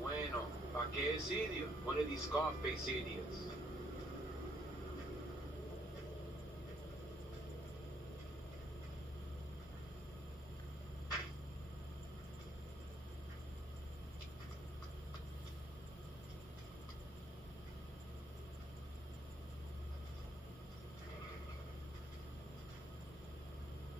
Bueno, ¿pa' qué es idiot? One of these Scarface idiots.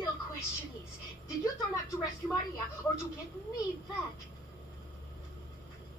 Real question is, did you turn up to rescue Maria or to get me back?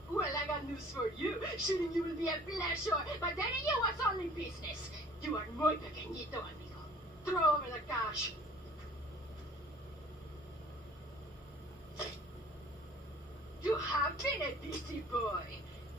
Well, I got news for you. Shooting you will be a pleasure, but dating you was only business. You are muy pequeñito, amigo. Throw over the cash. You have been a busy boy,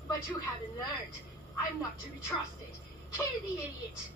but you haven't learned. I'm not to be trusted. Kill the idiot.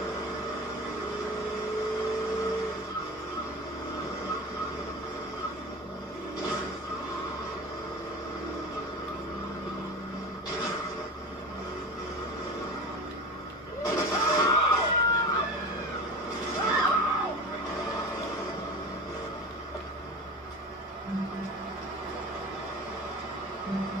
Get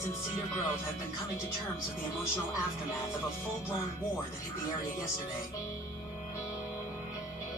residents in Cedar Grove have been coming to terms with the emotional aftermath of a full-blown war that hit the area yesterday.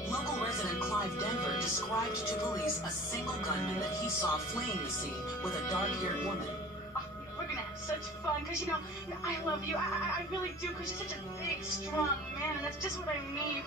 Local resident Clive Denver described to police a single gunman that he saw fleeing the scene with a dark-haired woman. Oh, we're gonna have such fun, cause you know, I love you. I, I, really do, cause you're such a big, strong man, and that's just what I need.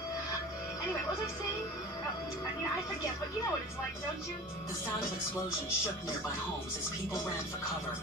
Anyway, what was I saying? Oh, I mean, I forget, but you know what it's like, don't you? The sound of explosions shook nearby homes as people ran for cover.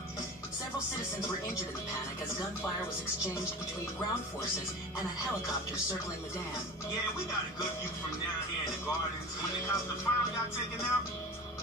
Several citizens were injured in the panic as gunfire was exchanged between ground forces and a helicopter circling the dam. Yeah, we got a good view from down here in the gardens. When the cops finally got taken out,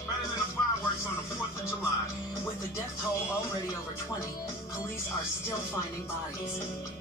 better than the fireworks on the 4th of July. With the death toll already over 20, police are still finding bodies.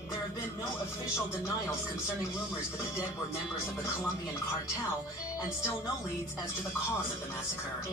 There have been no official denials concerning rumors that the dead were members of the Colombian cartel, and still no leads as to the cause of the massacre.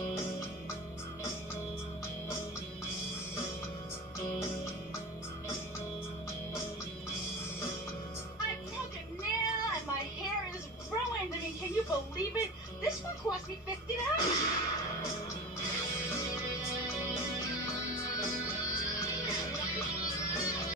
You believe it? This one cost me fifty dollars.